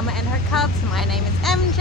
Mama and Her Cubs. My name is MJ.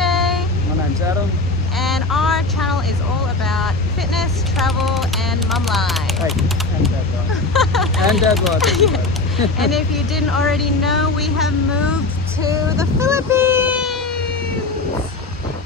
My name's Adam. And our channel is all about fitness, travel, and mum life. Hey, and dad life. and dad life. and if you didn't already know, we have moved to the Philippines.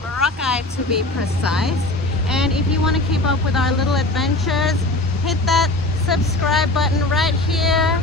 Boracay to be precise. And if you want to keep up with our little adventures, hit that subscribe button right here.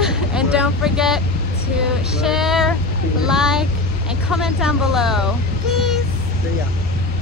and don't forget to share, like, and comment down below. Peace. See ya.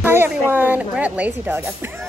Hi everyone, we're at Lazy Dog. this is what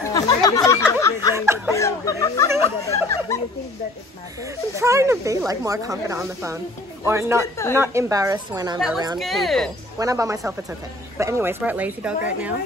we're going to do. Do you think that it matters? I'm trying to be like more confident on the phone, or not not embarrassed when I'm around people. When I'm by myself, it's okay. But anyways, we're at Lazy Dog right now,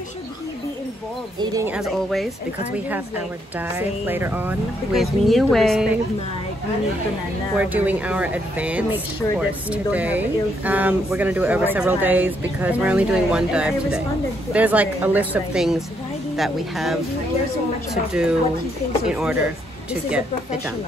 eating as always because we have our dive later on with we need New to respect Wave. Mike, we need to nana, We're doing our to advanced course today. Um, we're gonna do it over several days because we're only doing one dive today. There's like a list of things why do you- that we have do you care so much to do what he thinks or in order to This is a get it done.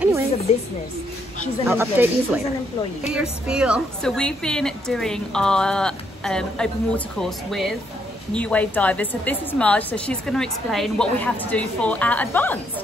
Anyway, Anyways. a business. She's an I'll employee. update you later. an employee. Your spiel. So we've been doing our um, open water course with New Wave Divers. So this is Marge, so she's going to explain what we have to do for our advanced.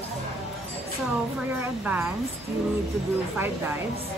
So for your advanced, you need to do five dives.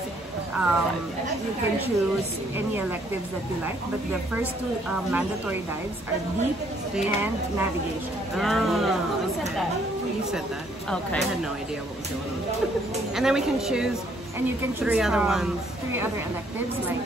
Um, you can choose any electives that you like, but the first two um, mandatory dives are deep and navigation. Oh, said that? you said that. Okay. I had no idea what was going on. and then we can choose And you can choose Three other ones. three other electives like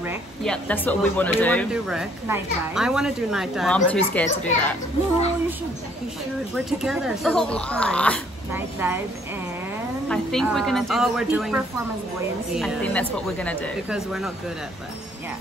wreck, Yep, that's what we want to do. we want to do. do wreck. night dive. I want to do night dive. Well, I'm too scared to do that. no, you should You should. We're together, so we'll be fine. night dive and I think we're gonna do uh, Oh, the- we're peak doing performance buoyancy. I think that's what we're going to do. because we're not good at that. Yeah.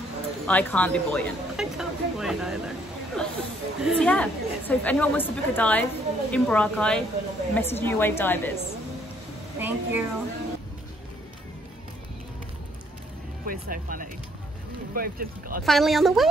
I can't be buoyant. I can't be buoyant either. So yeah, so if anyone wants to book a dive in Boracay, message New Wave Divers. Thank you. We're so funny. We've just got Finally on the way!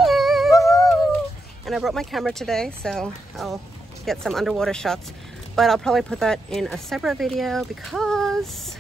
And I brought my camera today, so I'll get some underwater shots. But I'll probably put that in a separate video because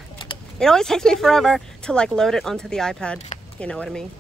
it always takes me forever to like load it onto the iPad. You know what I mean?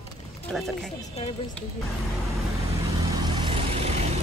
But that's okay. Subscribers do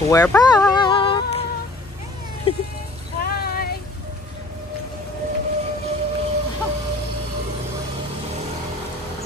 you We're back!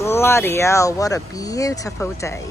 Bloody hell, what a beautiful day.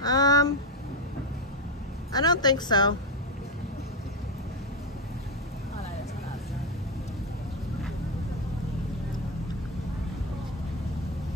Um, I don't think so.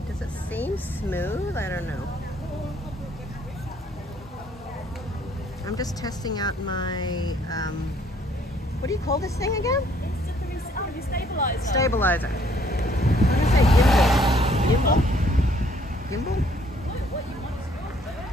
Does it seem smooth? I don't know. I'm just testing out my, um, what do you call this thing again? Stabilizer. What did I say? Gimbal? Gimbal? Gimbal?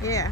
Yeah.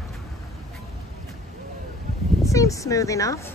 Seems smooth enough.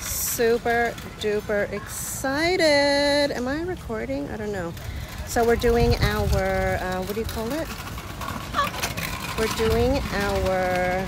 Super duper excited. Am I recording? I don't know. So we're doing our, uh, what do you call it? We're doing our,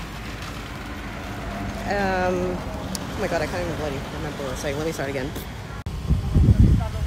um, oh my god, I can't even bloody remember what I was saying. Let me start again.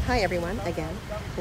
Hi everyone, again.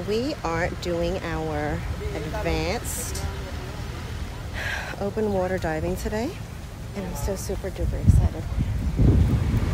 We are doing our advanced open water diving today. And I'm so super duper excited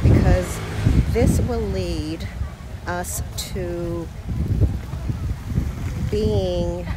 because this will lead us to being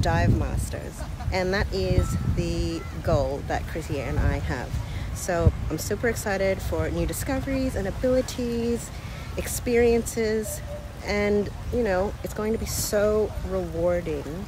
dive masters. And that is the goal that Chrissy and I have. So I'm super excited for new discoveries and abilities, experiences, and you know, it's going to be so rewarding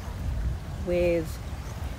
with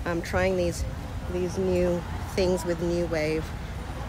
um, trying these these new things with New Wave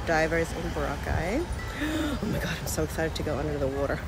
divers in Boracay. Oh my god, I'm so excited to go under the water.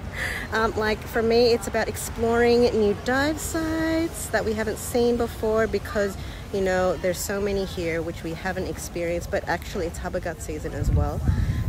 um, like for me, it's about exploring new dive sites that we haven't seen before because you know there's so many here which we haven't experienced, but actually it's habagat season as well.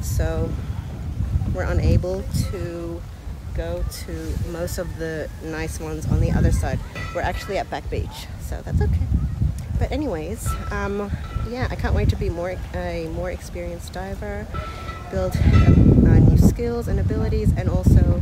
So we're unable to go to most of the nice ones on the other side. We're actually at Back Beach, so that's okay. But anyways, um, yeah, I can't wait to be more a more experienced diver, build uh, new skills and abilities, and also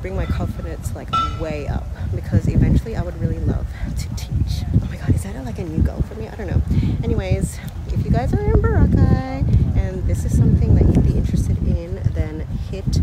bring my confidence like way up because eventually I would really love to teach. Oh my god, is that like a new goal for me? I don't know. Anyways, if you guys are in Boracay and this is something that you'd be interested in, then hit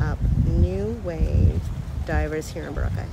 up New Wave Divers here in Boracay.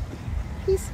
Peace.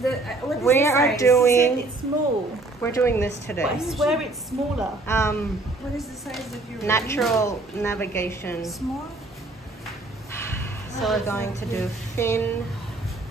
The, uh, what is We the are size? doing- You said It's small, We're doing this but I swear it's smaller. Um, What is the size of your natural navigation. Small? So we're going to do fin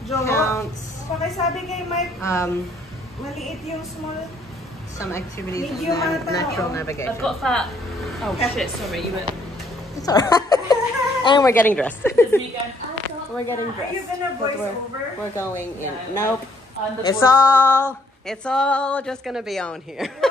Joe, counts, pakisabi kay Mike, um, maliit yung small. some activities, and then natural navigation. I've got fat. Oh shit, sorry, you went. It's alright. and we're getting dressed. There's me going, I thought we're getting Are you dressed. gonna voice we're, over? we're going in. No, Nope. It's all. It's all just gonna be on here.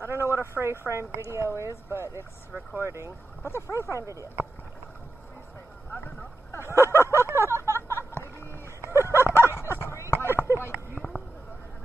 I don't know what a free frame video is, but it's recording. What's a free frame video? I don't know.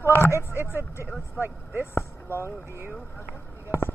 Well, it's it's a di- it's like this long view. You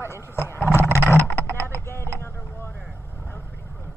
quite interesting. Navigating underwater. That was pretty cool.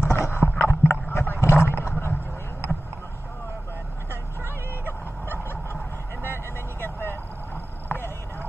I was like, I know what I'm doing? I'm not sure, but I'm trying. and then and then you get the yeah, you know,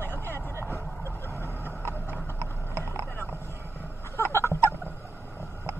like, like okay, I did it. then I'm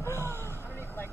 I don't even like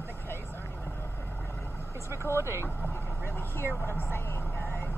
with the case, I don't even know if it really It's recording. You can really hear what I'm saying, guys.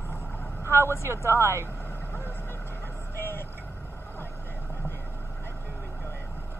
How was your dive?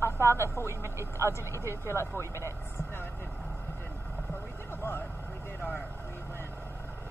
I found that 40 minutes, I didn't, it didn't feel like 40 minutes. No, it didn't. It didn't. But we did a lot. We did our. We went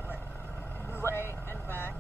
what went- straight and back,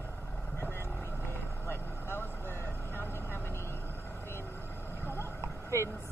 and then we did like that was the counting how many fin. You call that? Fins,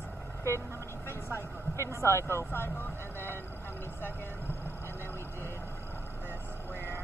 fin, How many fin cycles? Fin How many cycle. Fin cycles, and then how many seconds, and then we did this where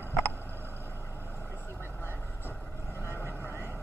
Chrissy went left and I went right,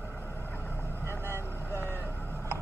and then the,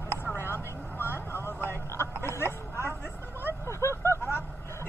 the surroundings one. I was like, is this is this the one?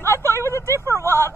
I thought it was a different one.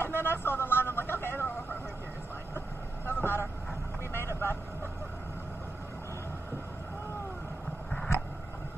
and then I saw the line. I'm like, okay, I don't know who here. It's fine. Doesn't matter. We made it back.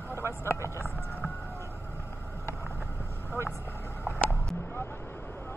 How do I stop it? Just. Oh, it's.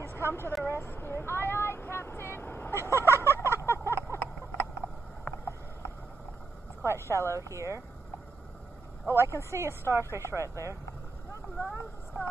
He's come to the rescue. Aye, aye, Captain. It's quite shallow here. Oh, I can see a starfish right there.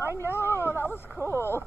I know, that was cool.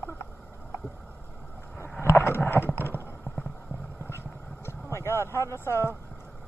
oh my god, how do so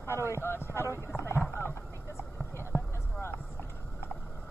how do we Gosh, how how do are we we going to stay? Oh, I think that's for the kit. I don't think that's for us.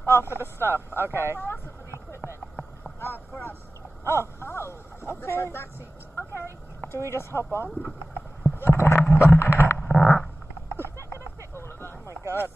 Oh for the stuff. Okay. For us or for the equipment? Uh, for us, Oh, Oh, okay. taxi. okay. Do we just hop on? Is that going to fit all of us? Oh my god.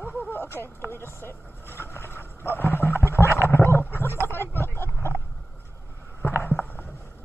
Oh, okay, do we just sit? oh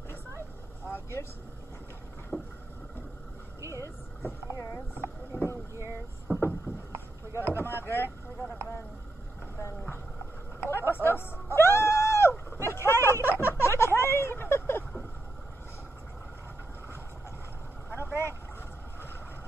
This side? Uh, gears. Gears. Gears. What do you mean gears? We gotta Come on, girl. we gotta bend bend Let us go. Oh, No! The cane! The cane! Ano, pre? I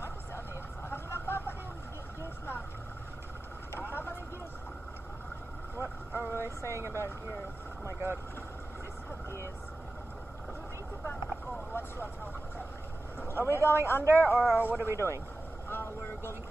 can sit on the inside. Kami lang pa pati yung ge- gears lang. Tama na yung gears. What are they saying about gears? Oh my god. Is this for gears? We need to back. Oh, what's your Are we going under or what are we doing? Uh, we're going to.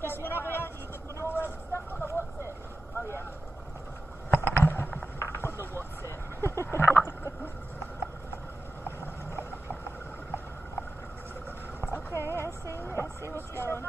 Just mo na kuya, ikot mo na. Stuff on the what's it? Oh, yeah. On the what's it? Okay, I see. I see what's going.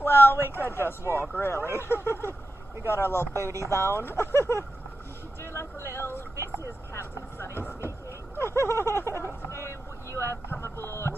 well, we could just walk, really. we got our little booties on. You can do like a little, this is Captain Sunny speaking. Afternoon, you have come aboard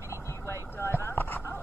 Mini New Wave Diver. Oh,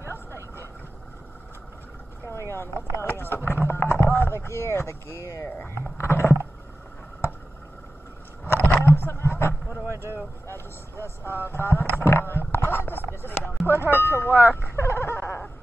we are staying here. What's going on? What's going on? Oh, the gear, the gear. What do I do? Uh, just, just, uh, balance. Uh, just, just. Put her to work.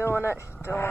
doing it. She's doing it.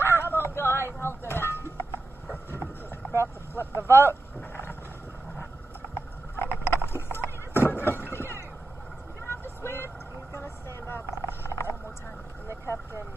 Come on, guys, I'll do it. About to flip the boat. Sonny, there's no time for you. You're gonna have to swim. He's gonna stand up. One more time. And the captain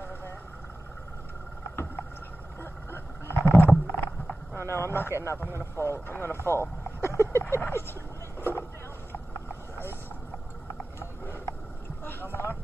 over there. Oh no, I'm not getting up. I'm gonna fall. I'm gonna fall. Come on.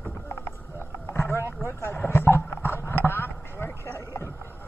Work, work hard, Chrissy. Ha? Work hard.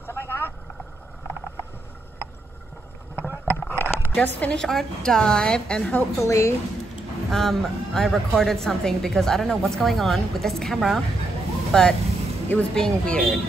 Sabay ka? Just finished our dive, and hopefully, um, I recorded something because I don't know what's going on with this camera, but it was being weird.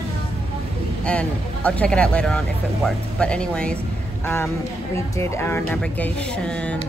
And I'll check it out later on if it worked. But anyways, um, we did our navigation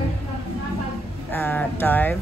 uh, dive.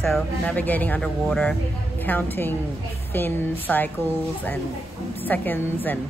So navigating underwater, counting fin cycles and seconds, and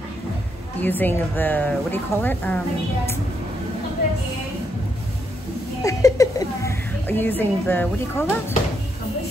using the what do you call it? Um, using the what do you call that?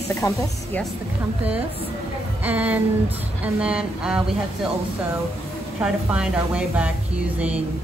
The compass. Yes, the compass. And and then uh, we had to also try to find our way back using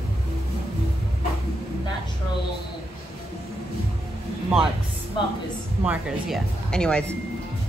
Natural marks, markers. markers. Yeah. Anyways,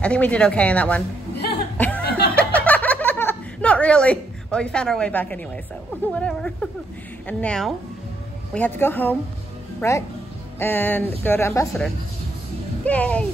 I think we did okay in that one. Not really. Well, we found our way back anyway, so whatever. and now we have to go home, right? And go to Ambassador. Yay!